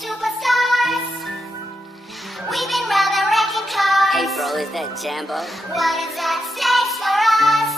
superstars. We've been rather wrecking cars. Hey bro, is that Jambo? What is at stake for us?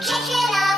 Kicking off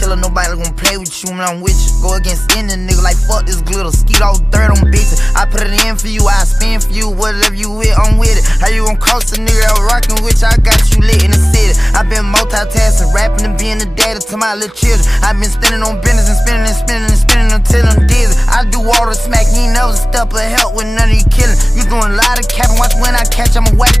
killer. Nobody gon' play with you when I'm with you. Go against any nigga like fuck this glitter. Skeet all dirt on bitches. I put it in for you, I spin for you. Whatever you with, I'm with it. How you gon' cost a nigga that rockin' with you? I got you lit in the city. i been multitasking, rapping and being the daddy to my little children. i been spinning on business and spinning and spinning and spinning until I'm dizzy. I do all the smack, you ain't never step or help with none of you killing. You doing a lot of capping, watch when I catch, I'ma whack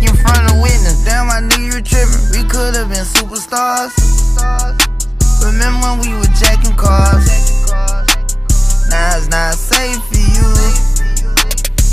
in front of witness. Damn, I knew you were tripping. We could've been superstars. Remember when we were jacking cars? Now it's not safe for you.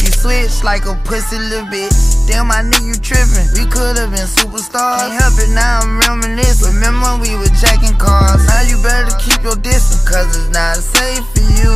You switch like a pussy little bitch. Damn, my nigga, you tripping. We could've been superstars. Can't help it, now I'm reminiscing. Remember when we were jacking cars? Now you better keep your distance, cause it's not safe for you.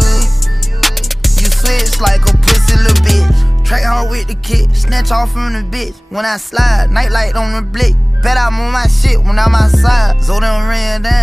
You switch like a pussy little bitch. Trackhawk with the kick, snatch off from the bitch. When I slide, nightlight on the blick. Bet I'm on my shit when I'm outside. So them ran down,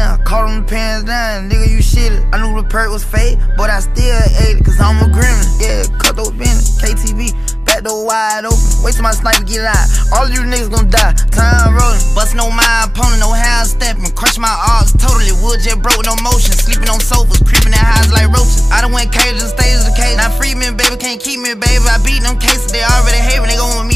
down. Nigga, you shitted. I knew the Perc was fake, but I still ate it, cause I'm a gremlin. Yeah, cut those bending, KTV. Back door wide open, wait till my sniper get out. All you niggas gon' die, time rolling. Bustin' on my opponent, no how stepping. Crush my arms totally, wood jet broke, no motion. Sleeping on sofas, creeping in highs like roaches. I done went cage and stages the cage. Now free baby, can't keep me, baby. I beat them cases, they already hate me. They gon' with me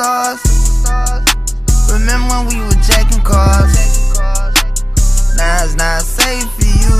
superstars. Remember when we were jacking cars? Now it's not safe for you.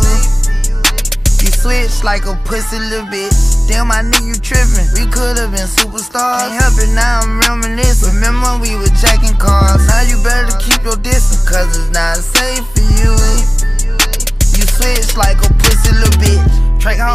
You switch like a pussy little bitch. Damn, my nigga, you tripping. We could've been superstars. Can't help it, now I'm reminiscing. Remember when we were jacking cars? Now you better keep your distance, cause it's not safe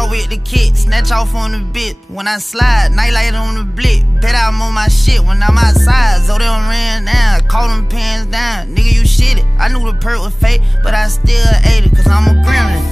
With the kick, snatch off on the bit. When I slide, nightlight on the blick. Bet I'm on my shit when I'm outside. So they done ran down, caught them pants down. Nigga, you shit it. I knew the Perc was fake, but I still ate it, cause I'm a gremlin.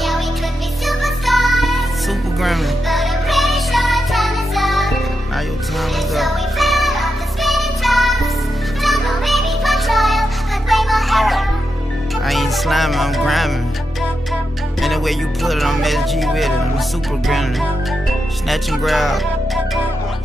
Yeah, we could be superstars. Super gremlin. Anyway you put it, I'm SG with it. I'm a super gremlin. Snatch and grab.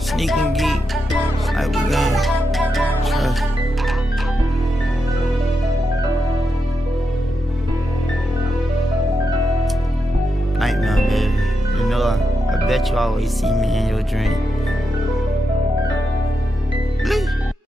Sneak and geek. We gang. Trust. Nightmare, baby. You know, I, I bet you always see me in your dream.